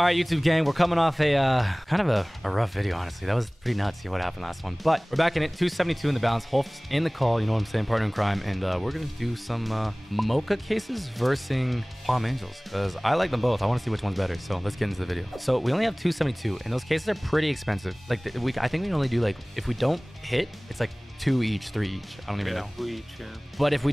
All right, YouTube gang, we're coming off a uh, kind of a, a rough video, honestly. That was pretty nuts. See what happened last one, but we're back in it. 272 in the balance. Holf's in the call. You know what I'm saying? Partner in crime, and uh, we're gonna do some uh, Mocha cases versus Palm Angels because I like them both. I want to see which one's better. So let's get into the video. So we only have 272, and those cases are pretty expensive. Like the, we, I think we can only do like if we don't hit, it's like two each, three each. I don't even Yeah, know. two each, yeah. But if we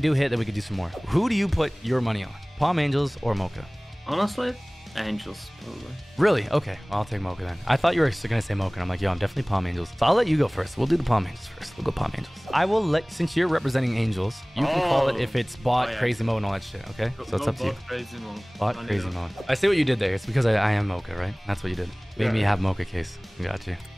do hit, then we could do some more. Who do you put your money on? Palm Angels or Mocha? Honestly, Angels, probably. Really? Okay, well, I'll take Mocha then. I thought you were gonna say Mocha, and I'm like, yo, I'm definitely Palm Angels. So I'll let you go first. We'll do the Palm Angels first. We'll go Palm Angels. I will let, since you're representing Angels, you can call it Oh. if it's bot, Oh, yeah. crazy mode, and all that shit. Okay, so it's up to you. bot Crazy mode. Bot, Only crazy mode. I see what you did there. It's because I, I am Mocha, right? That's what you did. Made Yeah. me have Mocha case. Got you.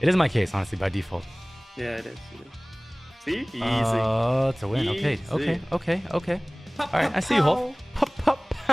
It is my case, honestly, by default. Yeah, it is. It is. See? Easy. Uh, it's a win. Okay, okay, Easy. okay, okay. Pop, All right, pop, I see you, Hulk.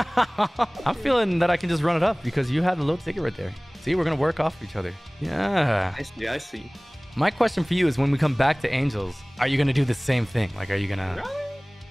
Pow. Pop, pop. I'm feeling that I can just run it up because you had a low ticket right there. See, we're gonna work off of each other. Yeah. I see, I see. My question for you is when we come back to Angels, are you gonna do the same thing? Like, are you gonna?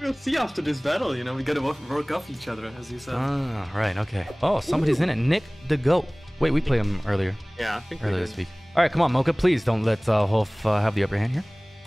We'll see after this battle, you know, we gotta work, work off each other, as you said. Ah, right. Okay. Oh, somebody's in it. Nick the Goat. Wait, we played him earlier, yeah, I think we earlier did. this week. All right, come on, Mocha. Please don't let uh, Wolf uh, have the upper hand here.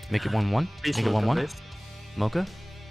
Make it one-one. Please Make it one-one. this. Mocha.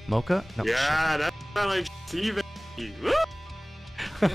Mocha. No. Yeah, that's not like Steven.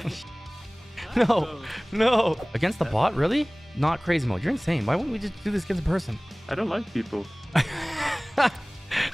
No. No. Against the bot, really? Not crazy mode. You're insane. Why wouldn't we just do this against a person? I don't like people.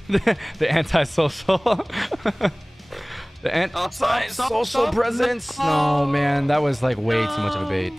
the, the antisocial. the Oh, stop, stop, antisocial stop. presence. No, man, that was like way too much of a bait.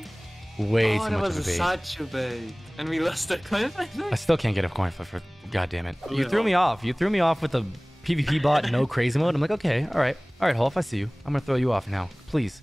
Way oh, too much was of a bait. such a bait. And we lost the clip, I I still can't get a coin flip for. God damn it! You Yeah. threw me off. You threw me off with the PvP bot, no crazy mode. I'm like, okay, all right, all right, Holf, I see you. I'm gonna throw you off now, please.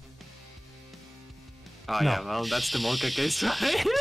Oh, No. yeah, well, that's the Mocha case, right?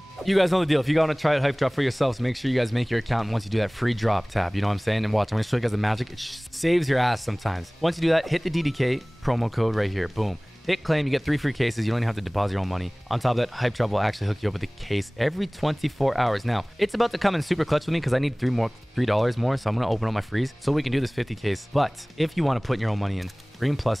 You guys know the deal. If you want to try it hype drop for yourselves, make sure you guys make your account. And once you do that, free drop tab. You know what I'm saying? And watch, I'm going to show you guys the magic. It saves your ass sometimes. Once you do that, hit the DDK promo code right here. Boom. Hit claim. You get three free cases. You don't even have to deposit your own money. On top of that, hype drop will actually hook you up with a case every 24 hours. Now, it's about to come in super clutch with me because I need three more, three dollars more. So I'm going to open up my freeze so we can do this 50 case. But if you want to put your own money in, green plus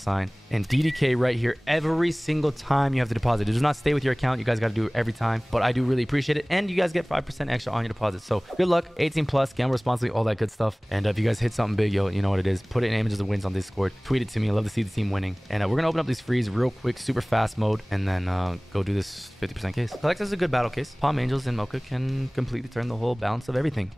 sign and DDK right here every single time you have to deposit. It does not stay with your account. You guys got to do it every time, but I do really appreciate it. And you guys get 5% extra on your deposit. So good luck, 18 plus, gamble responsibly, all that good stuff. And uh, if you guys hit something big, yo, you know what it is. Put it in images of wins on Discord. Tweet it to me. I love to see the team winning. And uh, we're going to open up these frees real quick, super fast mode, and then uh, go do this 50% case. Collects is a good battle case. Palm Angels and Mocha can completely turn the whole balance of everything.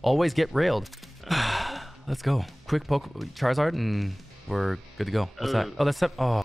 Always get railed. Let's go. Quick poke Charizard and we're good to go. What's that? Uh, Oh, that's oh,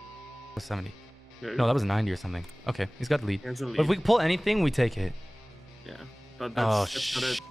that's 70. No, that was a 90 or something. Okay, he's got the lead. But if we pull anything, we take it. Yeah, but Oh, that's, that's not sh- it.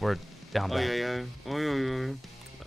We're down bad. Oh, yeah, yeah. Oh, yeah, yeah.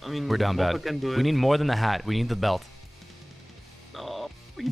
I mean, We're down Mocha bad. Can do We need more than the hat. We need the belt. No.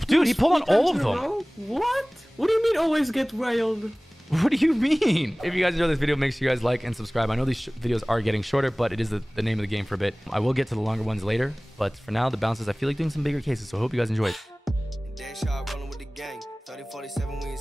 Dude, he pulled on all of them. What? What do you mean always get railed? What do you mean? If you guys enjoyed this video, make sure you guys like and subscribe. I know these videos are getting shorter, but it is the, the name of the game for a bit. I will get to the longer ones later, but for now, the bounces, I feel like doing some bigger cases, so I hope you guys enjoy it. Dead rolling with the gang. 30 47, we.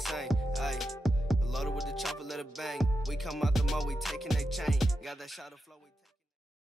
Loaded with the chopper, let it bang. We come out the mud, we taking they chain. Got that shot of flow,